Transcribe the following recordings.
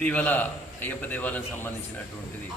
ఇటీవల అయ్యప్ప దేవాలయం సంబంధించినటువంటిది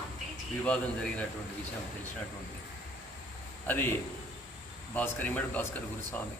వివాదం జరిగినటువంటి విషయం తెలిసినటువంటి అది భాస్కర్ ఇమ్మడి భాస్కర్ గురుస్వామి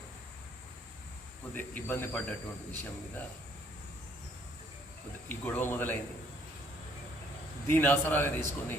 కొద్ది ఇబ్బంది పడ్డటువంటి విషయం మీద ఈ గొడవ మొదలైంది. దీని ఆసరాగా తీసుకొని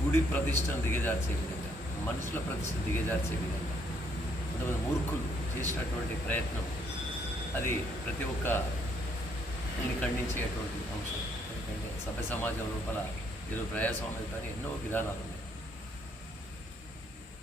గుడి ప్రతిష్టను దిగజార్చే విధంగా మనుషుల ప్రతిష్ట దిగజార్చే విధంగా కొంతమంది మూర్ఖులు చేసినటువంటి ప్రయత్నం అది ప్రతి ఒక్క దీన్ని ఖండించేటువంటి అంశం. ఎందుకంటే సభ్య సమాజం లోపల ఏదో ప్రజాస్వామ్యం కానీ ఎన్నో విధానాలు ఉన్నాయి.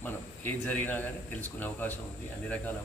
మనం ఏది జరిగినా కానీ తెలుసుకునే అవకాశం ఉంది. అన్ని రకాల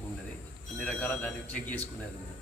ఉన్నది. అన్ని రకాల దాన్ని చెక్ చేసుకునేది ఉంది.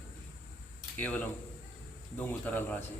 కేవలం దొంగతరాలు రాసి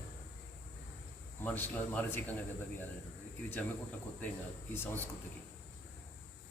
మనుషుల మానసికంగా దెబ్బతీయాలనేటువంటిది ఇది జమ్మికుంట్ల కొత్త ఏం కాదు. ఈ సంస్కృతికి.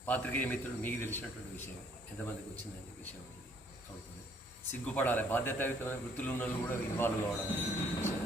పాత్రికేయ మిత్రులు మీకు తెలిసినటువంటి విషయం ఎంతమందికి వచ్చిందని విషయం అవుతుంది. సిగ్గుపడాలి. బాధ్యతాయుతమైన వృత్తులు ఉన్న వాళ్ళు కూడా ఇన్వాల్వ్ కావడం విషయం.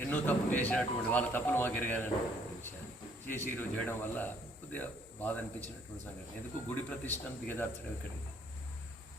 ఎన్నో తప్పులు చేసినటువంటి వాళ్ళ తప్పులు మాకు ఎరగాలనేటువంటి విషయాన్ని చేసి ఈరోజు చేయడం వల్ల కొద్దిగా బాధ అనిపించినటువంటి సంఘటన. ఎందుకు? గుడి ప్రతిష్టను దిగజార్చడం ఇక్కడికి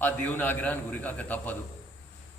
ఆ దేవుని ఆగ్రహాన్ని గురికాక తప్పదు.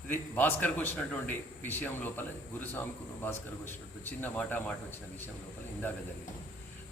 ఇది భాస్కర్కి వచ్చినటువంటి విషయం లోపల గురుస్వామికి భాస్కర్కి వచ్చినటువంటి చిన్న మాట మాట వచ్చిన విషయం లోపల ఇందాక జరిగింది.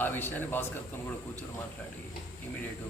ఆ విషయాన్ని భాస్కర్తో కూడా కూర్చొని మాట్లాడి ఇమీడియట్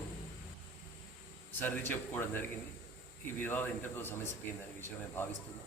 సర్ది చెప్పుకోవడం జరిగింది. ఈ వివాహం ఇంతతో సమస్య పోయిందనే విషయం మేము భావిస్తున్నాం.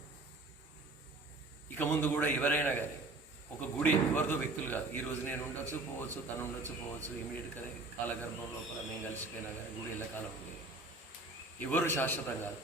ఇక ముందు కూడా ఎవరైనా కానీ ఒక గుడి ఎవరిదో వ్యక్తులు కాదు. ఈ రోజు నేను ఉండొచ్చు పోవచ్చు తను ఉండొచ్చు పోవచ్చు ఇమీడియట్గా కాలగర్భం లోపల మేము కలిసిపోయినా కానీ గుడి ఎల్లకాలం ఉంది. ఎవరు శాశ్వతం కాదు.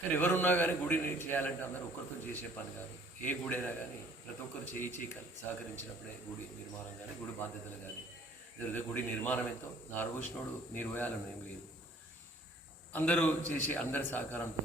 కానీ ఎవరున్నా కానీ గుడిని చేయాలంటే అందరూ ఒక్కరితో చేసే పని కాదు. ఏ గుడి అయినా కానీ ప్రతి ఒక్కరు చేయి చేయి సహకరించినప్పుడే గుడి నిర్మాణం కానీ గుడి బాధ్యతలు కానీ లేదా గుడి నిర్మాణం ఎంతో. నారభూషణుడు నిర్వయాలను ఏం లేదు. అందరూ చేసి అందరి సహకారంతో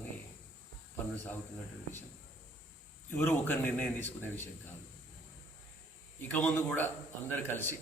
పనులు సాగుతున్నటువంటి విషయం. ఎవరో ఒకరి నిర్ణయం తీసుకునే విషయం కాదు. ఇక ముందు కూడా అందరు కలిసి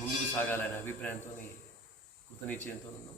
ముందుకు సాగాలనే అభిప్రాయంతో కృతనిశ్చయంతో ఉన్నాం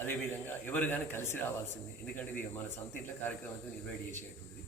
అదేవిధంగా ఎవరు కానీ కలిసి రావాల్సిందే. ఎందుకంటే ఇది మన సొంత ఇంట్లో కార్యక్రమం నిర్వైడ్ చేసేటువంటిది.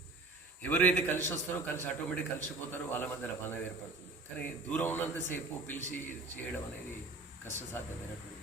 ఎవరైతే కలిసి వస్తారో కలిసి ఆటోమేటిక్ కలిసిపోతారో వాళ్ళ మధ్య బంధం ఏర్పడుతుంది. కానీ దూరం ఉన్నంతసేపు పిలిచి చేయడం అనేది కష్టసాధ్యమైనటువంటి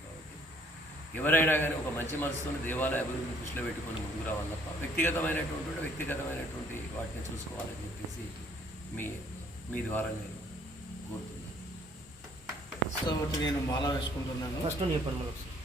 ఎవరైనా కానీ ఒక మంచి మనసుతో దేవాలయ అభివృద్ధిని దృష్టిలో పెట్టుకొని ముందుకు రావాలి తప్ప వ్యక్తిగతమైనటువంటి వ్యక్తిగతమైనటువంటి వాటిని చూసుకోవాలని చెప్పేసి మీ మీ ద్వారా నేను కోరుతున్నాను. నేను మాల వేసుకుంటున్నాను. ఫస్ట్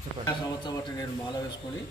చెప్పండి. సంవత్సరం బట్టి నేను మాల వేసుకొని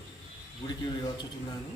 గుడికి వచ్చుతున్నాను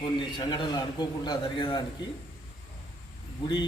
కొన్ని సంఘటనలు అనుకోకుండా జరిగేదానికి గుడి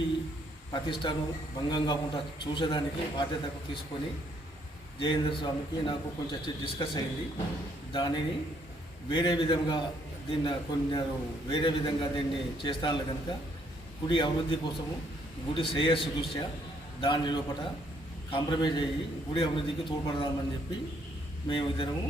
ప్రతిష్టను భంగం కాకుండా చూసేదానికి బాధ్యతకు తీసుకొని జయేంద్ర స్వామికి నాకు కొంచెం డిస్కస్ అయింది. దానిని వేరే విధంగా దీన్ని కొందరు వేరే విధంగా దీన్ని చేస్తాను కనుక గుడి అభివృద్ధి కోసము గుడి శ్రేయస్సు దృష్ట్యా దాని లోపల కాంప్రమైజ్ అయ్యి గుడి అభివృద్ధికి తోడ్పడదామని చెప్పి మేము ఇద్దరము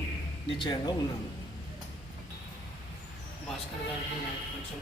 నిశ్చయంగా ఉన్నాము. భాస్కర్ గారికి నాకు కొంచెం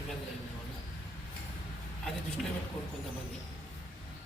ఇబ్బంది కలిగిన వల్ల అది దృష్టిలో పెట్టుకోరు కొంతమంది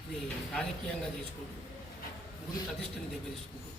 ఇది రాజకీయంగా తీసుకుంటూ గుడి ప్రతిష్టని దెబ్బతీసుకుంటూ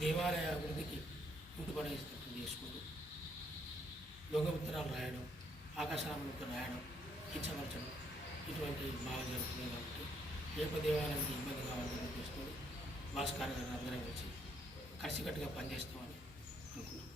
దేవాలయ అభివృద్ధికి కుంటుపడేటట్టు చేసుకుంటూ దొంగ ఉత్తరాలు రాయడం ఆకాశరాములతో రాయడం కించపరచడం ఇటువంటి బాగా జరుగుతుంది కాబట్టి ఏప దేవాలయానికి ఇబ్బంది కావాలని ఉద్దేశంతో భాస్కర్ గారు అందరం వచ్చి కలిసికట్టుగా పనిచేస్తామని అనుకున్నాం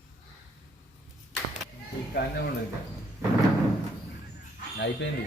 అయిపోయింది.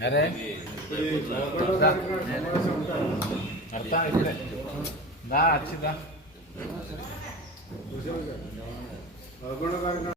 अरे। करता अच्छी था